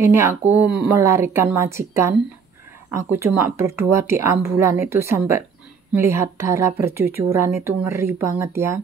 ini aku melarikan majikan. Aku cuma berdua di ambulan itu sampai melihat darah bercucuran itu ngeri banget ya.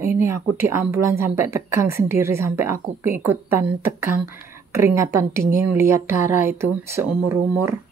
Ini aku di ambulan sampai tegang sendiri sampai aku keikutan tegang keringatan dingin lihat darah itu seumur-umur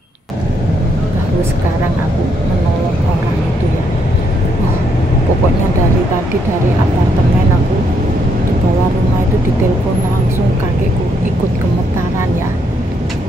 baru sekarang aku menolong orang itu ya. Oh, pokoknya dari tadi dari apartemen aku itu ditelepon langsung kakekku ikut gemetaran ya.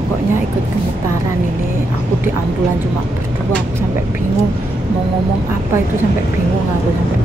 Pokoknya ikut gemetaran ini aku di ambulan cuma berdua aku sampai bingung mau ngomong apa itu sampai bingung aku sampai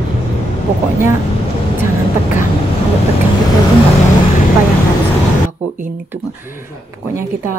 pokoknya jangan tegang. Kalau tegang kita itu nggak tahu apa yang harus aku lakuin itu. Pokoknya kita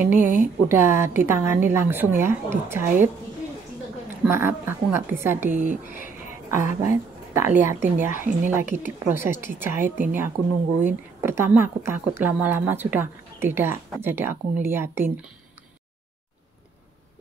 ini udah ditangani langsung ya dijahit. Maaf aku nggak bisa di apa tak liatin ya. Ini lagi diproses dijahit ini aku nungguin. Pertama aku takut lama-lama sudah tidak jadi aku ngeliatin.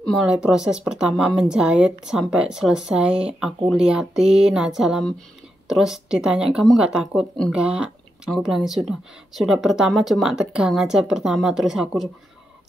Mulai proses pertama menjahit sampai selesai aku liatin aja dalam terus ditanya kamu nggak takut? Enggak. Aku bilang sudah. Sudah pertama cuma tegang aja pertama terus aku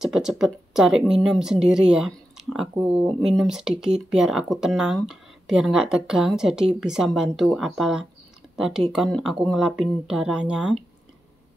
cepet-cepet cari minum sendiri ya. Aku minum sedikit biar aku tenang biar nggak tegang jadi bisa bantu apalah. Tadi kan aku ngelapin darahnya.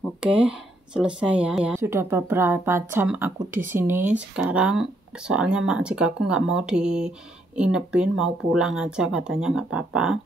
Oke selesai ya, ya. sudah beberapa jam aku di sini. Sekarang soalnya mak jika aku nggak mau diinepin mau pulang aja katanya nggak apa-apa.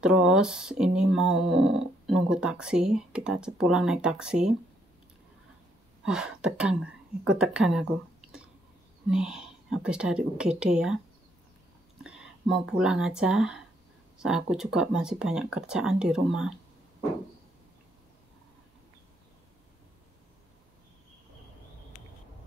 Terus ini mau nunggu taksi. Kita pulang naik taksi. Ah tegang. Ikut tegang aku. Nih habis dari UGD ya mau pulang aja. Saya aku juga masih banyak kerjaan di rumah.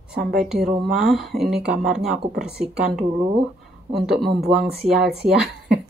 Sampai di rumah ini kamarnya aku bersihkan dulu untuk membuang sial-sial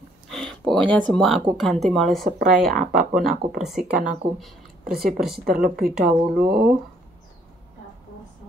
pokoknya semua aku ganti mulai spray apa pun aku bersihkan aku bersih-bersih terlebih dahulu.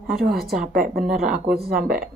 Aduh capek bener aku sampai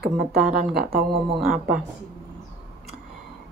gemetaran nggak tahu ngomong apa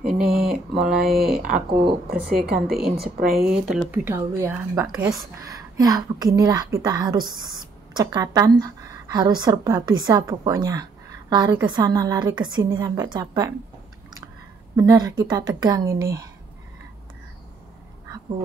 ini mulai aku bersih gantiin spray terlebih dahulu ya mbak guys. Ya beginilah kita harus cekatan harus serba bisa pokoknya. Lari ke sana lari ke sini sampai capek. Benar kita tegang ini. Aku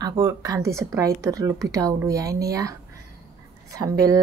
aku ganti spray terlebih dahulu ya ini ya. Sambil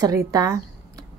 cerita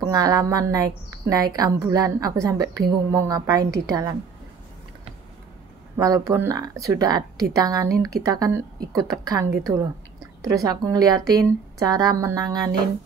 pengalaman naik naik ambulan aku sampai bingung mau ngapain di dalam walaupun sudah ditanganin kita kan ikut tegang gitu loh. Terus aku ngeliatin cara menanganin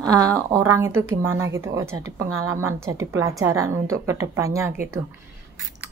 uh, orang itu gimana gitu. Oh jadi pengalaman jadi pelajaran untuk ke depannya gitu.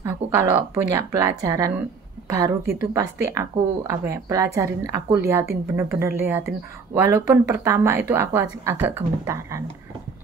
Aku kalau punya pelajaran baru gitu pasti aku apa ya pelajarin aku liatin bener-bener liatin. Walaupun pertama itu aku agak gemetaran.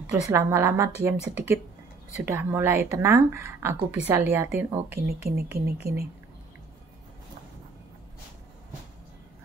Terus lama-lama diam sedikit sudah mulai tenang aku bisa liatin oh gini gini gini gini.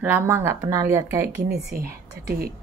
Lama nggak pernah lihat kayak gini sih. Jadi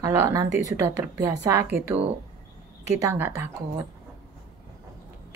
kalau nanti sudah terbiasa gitu kita nggak takut.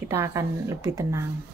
Kita akan lebih tenang.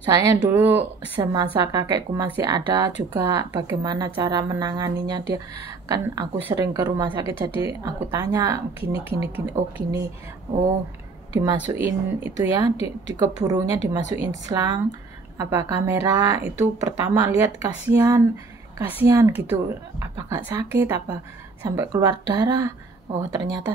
Soalnya dulu semasa kakekku masih ada juga bagaimana cara menanganinya dia. Kan aku sering ke rumah sakit jadi aku tanya gini gini gini oh gini oh dimasukin itu ya di, di dimasukin selang apa kamera. Itu pertama lihat kasihan kasihan gitu. Apa gak sakit? Apa sampai keluar darah? Oh ternyata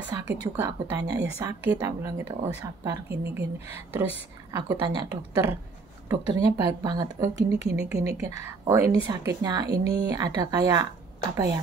sakit juga. Aku tanya ya sakit. Aku bilang gitu oh sabar gini gini. Terus aku tanya dokter dokternya baik banget. Oh gini gini gini, gini. oh ini sakitnya ini ada kayak apa ya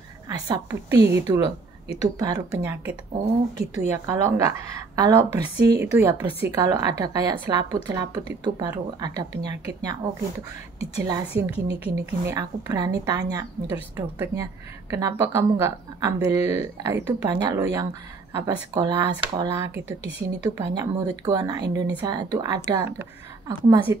asap putih gitu loh itu baru penyakit. Oh gitu ya. Kalau enggak kalau bersih itu ya bersih. Kalau ada kayak selaput selaput itu baru ada penyakitnya. Oh gitu. Dijelasin gini gini gini. Aku berani tanya. Terus dokternya kenapa kamu enggak ambil ah, itu banyak loh yang apa sekolah sekolah gitu. Di sini tuh banyak muridku anak Indonesia itu ada. Aku masih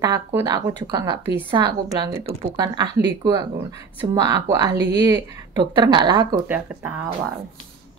takut. Aku juga nggak bisa. Aku bilang itu bukan ahliku. Aku semua aku ahli. Dokter nggak laku. Udah ketawa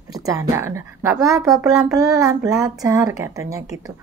bercanda. Nggak apa-apa pelan-pelan belajar katanya gitu.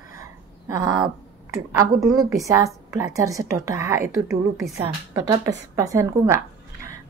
Uh, aku dulu bisa belajar sedodah itu dulu bisa. Padahal pasienku nggak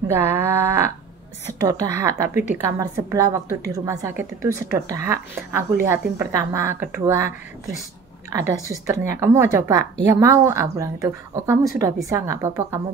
nggak sedot dahak tapi di kamar sebelah waktu di rumah sakit itu sedot dahak aku lihatin pertama kedua terus ada susternya kamu mau coba? Ya mau. Aku bilang itu oh kamu sudah bisa nggak apa-apa kamu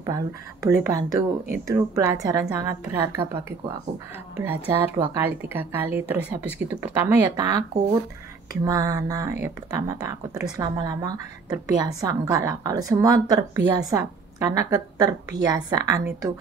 boleh bantu. Itu pelajaran sangat berharga bagiku. Aku belajar dua kali tiga kali terus habis gitu pertama ya takut. Gimana? Ya pertama takut terus lama-lama terbiasa. Enggak lah kalau semua terbiasa karena keterbiasaan itu.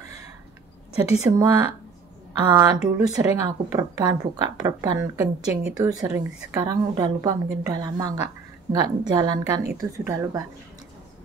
Jadi semua uh, dulu sering aku perban buka perban kencing itu sering sekarang udah lupa mungkin udah lama nggak nggak jalankan itu sudah lupa.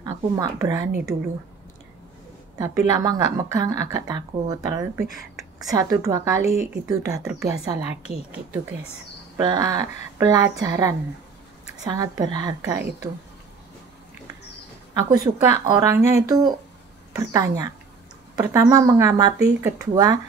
Aku mak berani dulu. Tapi lama nggak megang agak takut. Tapi satu dua kali gitu udah terbiasa lagi gitu guys. Pelajaran. Sangat berharga itu. Aku suka orangnya itu bertanya. Pertama mengamati kedua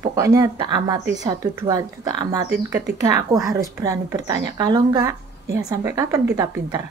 pokoknya tak amati satu dua itu tak amatin. Ketiga aku harus berani bertanya. Kalau enggak ya sampai kapan kita pinter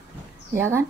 ya kan?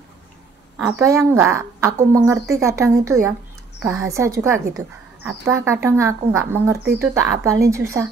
Apa yang enggak aku mengerti kadang itu ya bahasa juga gitu. Apa kadang aku enggak mengerti itu tak apalin susah.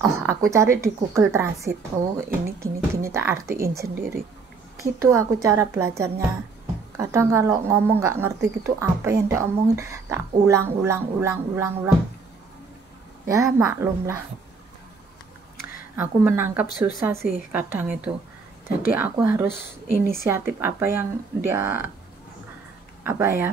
Oh aku cari di Google Translate oh ini gini gini tak artiin sendiri. Gitu aku cara belajarnya. Kadang kalau ngomong nggak ngerti gitu apa yang dia omongin? Tak ulang ulang ulang ulang. Ulang ya maklum lah aku menangkap susah sih kadang itu jadi aku harus inisiatif apa yang dia apa ya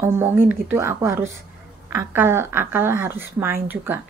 omongin gitu aku harus akal akal harus main juga.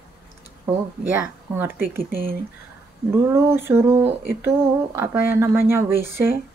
Oh ya aku ngerti gini. Dulu suruh itu apa ya namanya WC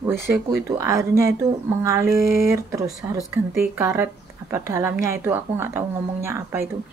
WC ku itu airnya itu mengalir terus harus ganti karet apa dalamnya itu aku nggak tahu ngomongnya apa itu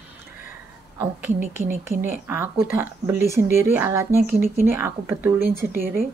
oh gini gini gini. Aku beli sendiri alatnya gini gini. Aku betulin sendiri.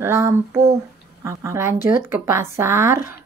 Lampu. Lanjut ke pasar.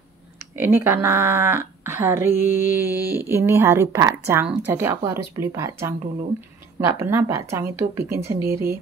Ini karena hari ini hari bacang. Jadi aku harus beli bacang dulu. Nggak pernah bacang itu bikin sendiri.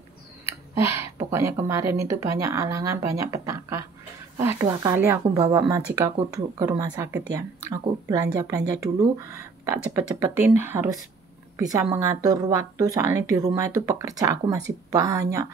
Eh pokoknya kemarin itu banyak alangan banyak petaka. Ah dua kali aku bawa majik aku ke rumah sakit ya. Aku belanja belanja dulu. Tak cepet-cepetin harus bisa mengatur waktu. Soalnya di rumah itu pekerja aku masih banyak.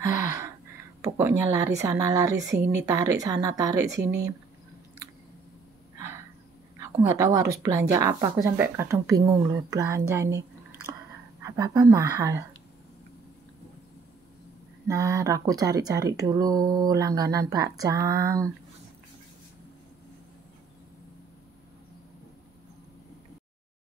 Ah pokoknya lari sana lari sini tarik sana tarik sini. Aku nggak tahu harus belanja apa. Aku sampai kadang bingung loh belanja ini apa-apa mahal. Nah aku cari-cari dulu langganan bakcang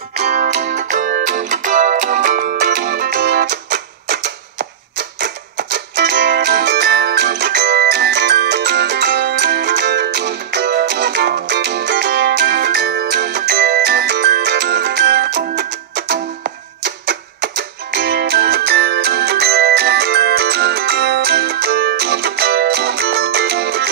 Oke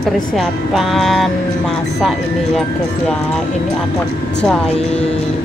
persiapan masak ini ya guys ya. Ini ada jahe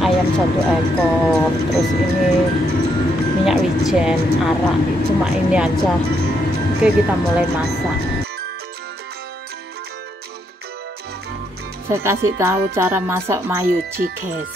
ayam satu ekor terus ini minyak wijen arak. Cuma ini aja. Oke kita mulai masak. Saya kasih tahu cara masak mayuci guys.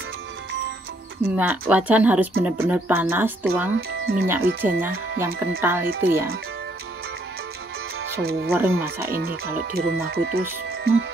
Wajan harus benar-benar panas tuang minyak wijennya yang kental itu ya sering masa ini kalau di rumahku itu. Hmm.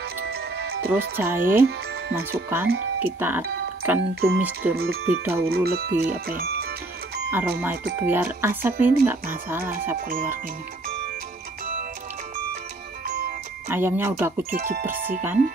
terus jahe masukkan kita akan tumis dulu lebih dahulu lebih apa ya aroma itu biar asap ini nggak masalah asap keluar ini. Ayamnya udah aku cuci bersih kan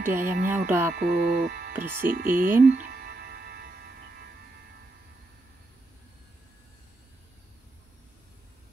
jadi ayamnya udah aku bersihin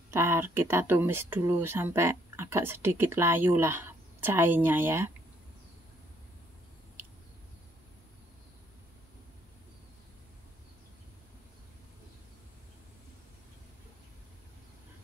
ntar kita tumis dulu sampai agak sedikit layu lah cahayanya ya.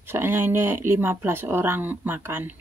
Soalnya ini 15 orang makan.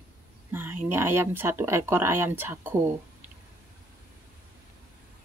Nah ini ayam satu ekor ayam jago.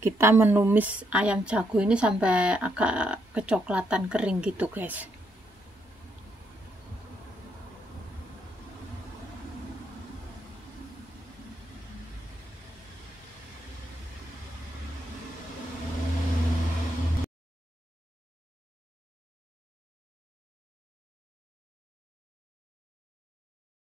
Kita menumis ayam jago ini sampai agak kecoklatan kering gitu guys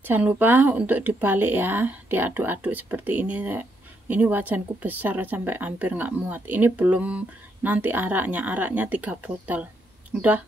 jangan lupa untuk dibalik ya diaduk-aduk seperti ini. Ini wajanku besar sampai hampir nggak muat. Ini belum nanti araknya. Araknya tiga botol. Udah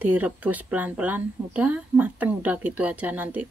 direbus pelan-pelan. Udah mateng udah gitu aja. Nanti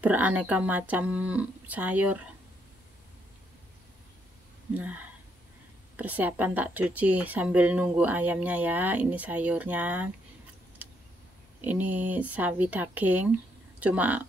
beraneka macam sayur. Nah persiapan tak cuci sambil nunggu ayamnya ya. Ini sayurnya. Ini sawi daging. Cuma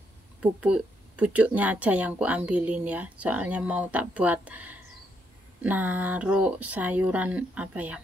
pupuk pucuknya aja yang ku ambilin ya. Soalnya mau tak buat naruh sayuran apa ya.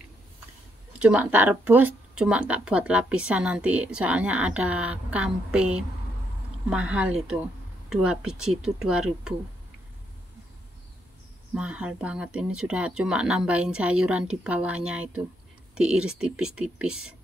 Cuma tak rebus cuma tak buat lapisan nanti. Soalnya ada kampe mahal itu. Dua biji itu 2000 mahal banget. Ini sudah cuma nambahin sayuran di bawahnya itu. Diiris tipis-tipis.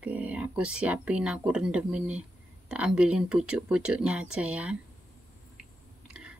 Oke aku siapin aku rendem ini kita ambilin pucuk-pucuknya aja ya.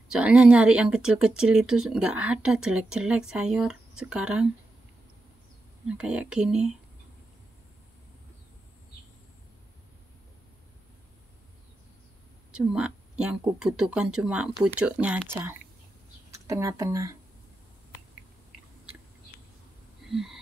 Soalnya nyari yang kecil-kecil itu nggak ada jelek-jelek sayur sekarang. Nah kayak gini. Cuma yang kubutuhkan cuma pucuknya aja. Tengah-tengah. Hmm.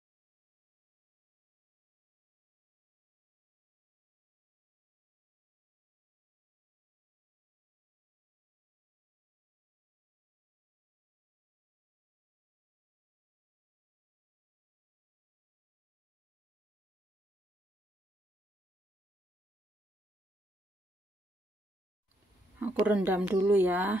Aku rendam dulu ya.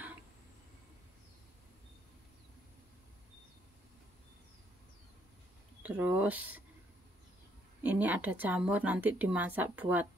Terus ini ada jamur nanti dimasak buat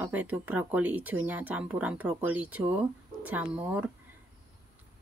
apa itu brokoli hijaunya campuran brokoli hijau jamur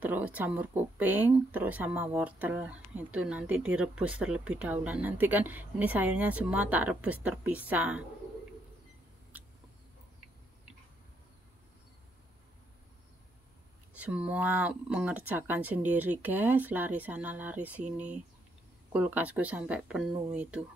terus jamur kuping terus sama wortel. Itu nanti direbus terlebih dahulu. Nanti kan ini sayurnya semua tak rebus terpisah semua mengerjakan sendiri guys. Lari sana lari sini. Kulkasku sampai penuh itu.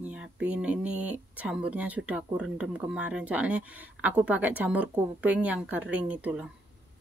Nyiapin. Ini jamurnya sudah aku rendam kemarin. Soalnya aku pakai jamur kuping yang kering itu loh.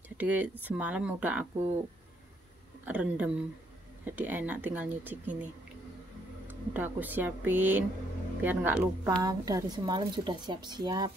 Jadi semalam udah aku rendam. Jadi enak tinggal nyuci gini. Udah aku siapin biar nggak lupa dari semalam sudah siap-siap.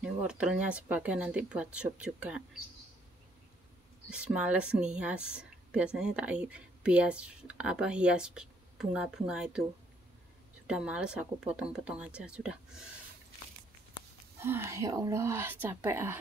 Ini wortelnya sebagai nanti buat sup juga. Males ngias. Biasanya tak bias apa hias bunga-bunga itu. Sudah males aku potong-potong aja sudah. Ah, ya Allah capek ah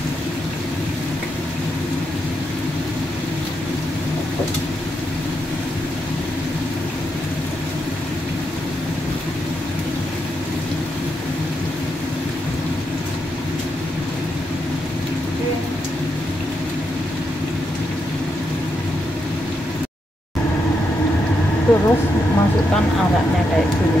terus masukkan araknya kayak gini.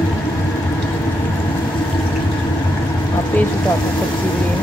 Api sudah aku kecilin.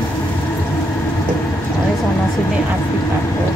Soalnya sana sini api takut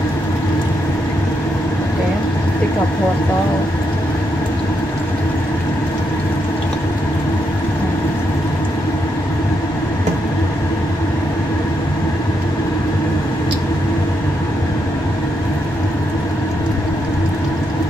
oke tiga botol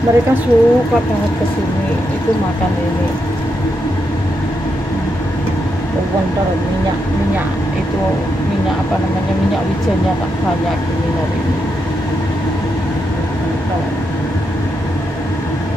mereka suka banget ke sini itu makan ini. Wonder minyak minyak. Itu minyak apa namanya minyak wijennya tak banyak ini hari ini.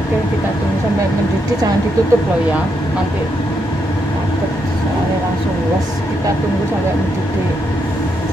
Oke kita tunggu sampai mendidih jangan ditutup loh ya. Nanti takut soalnya langsung les. Kita tunggu sampai mendidih.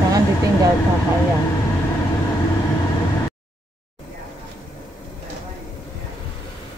Jangan ditinggal bahaya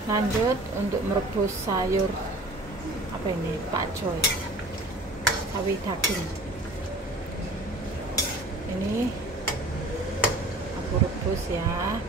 lanjut untuk merebus sayur. Apa ini? Pak Joy. Sawi daging. Ini aku rebus ya.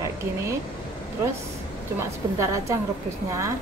Kayak gini. Terus cuma sebentar aja ngerebusnya.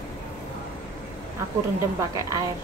Aku rendam pakai air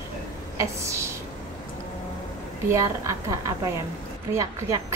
es. Biar agak apa ya? Riak-riak.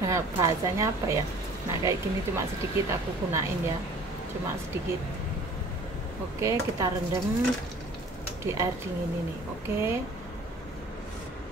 Bahasanya apa ya? Nah kayak gini cuma sedikit aku gunain ya cuma sedikit. Oke kita rendam di air dingin ini. Oke.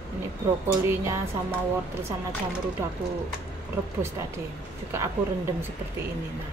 Ini brokolinya sama wortel sama jamur udah aku rebus tadi. Juga aku rendam seperti ini nah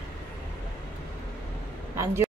lanjut.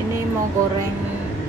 Ini mau goreng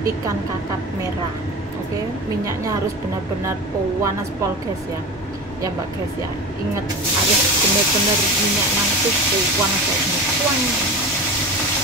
ikan kakap merah. Oke minyaknya harus benar-benar panas pol gas ya. Ya mbak guys ya. Ingat harus benar-benar minyaknya itu panas kayak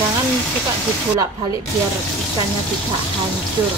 jangan suka dibolak balik biar ikannya tidak hancur.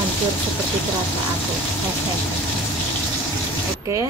Hancur seperti terasa aku hehe oke.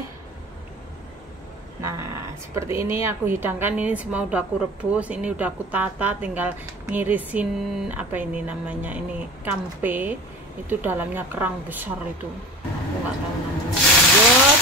Nah seperti ini aku hidangkan. Ini semua udah aku rebus ini udah aku tata tinggal ngirisin apa ini namanya ini kampe. Itu dalamnya kerang besar itu. Aku nggak tahu namanya. Lanjut.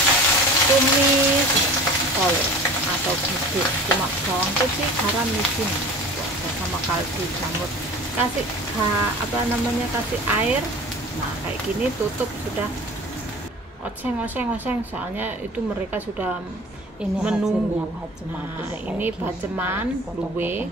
Tumis. Kol atau bubuk cuma bawang putih garam micin sama kaldu jamur. Kasih ha, apa namanya kasih air. Nah kayak gini tutup sudah. Oseng oseng oseng soalnya itu mereka sudah ini menunggu. nah ini baceman luwe.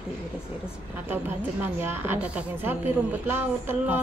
atau baceman ya. Ada daging sapi rumput laut telur.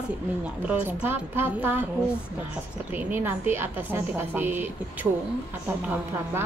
terus babat tahu. nah seperti ini nanti atasnya dikasih cung atau daun berapa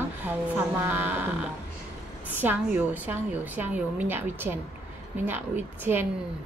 sama xiangyu xiangyu xiangyu minyak wijen. Minyak wijen.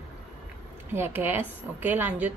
Ya guys oke lanjut.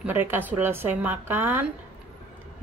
Mereka selesai makan.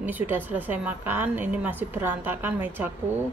Ini sudah selesai makan. Ini masih berantakan mejaku.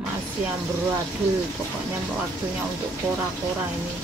Masih amburadul pokoknya waktunya untuk kora-kora ini.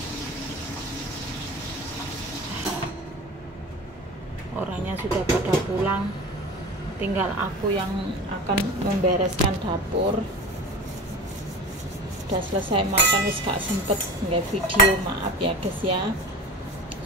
Orangnya sudah pada pulang. Tinggal aku yang akan membereskan dapur sudah selesai makan wis gak sempet nggak video maaf ya guys ya.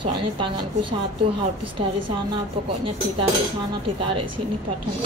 Soalnya tanganku satu habis dari sana pokoknya ditarik sana ditarik sini badan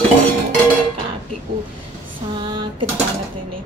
kakiku sakit banget ini.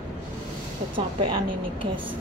Kecapean ini guys.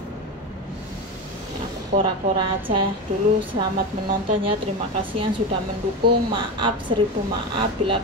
Aku kora-kora aja. Dulu selamat menonton ya. Terima kasih yang sudah mendukung. Maaf seribu maaf bila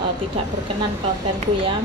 uh, tidak berkenan kontenku ya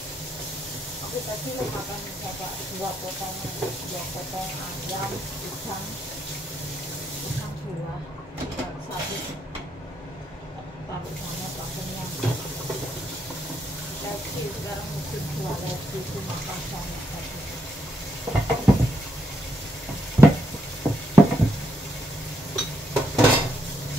aku tadi mau makan coba dua potong dua potong ayam ikan dua satu taruh sana tak kenyang lagi sekarang musim dua lagi makan sama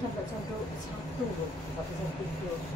上边儿上钩儿掐肚肚儿把这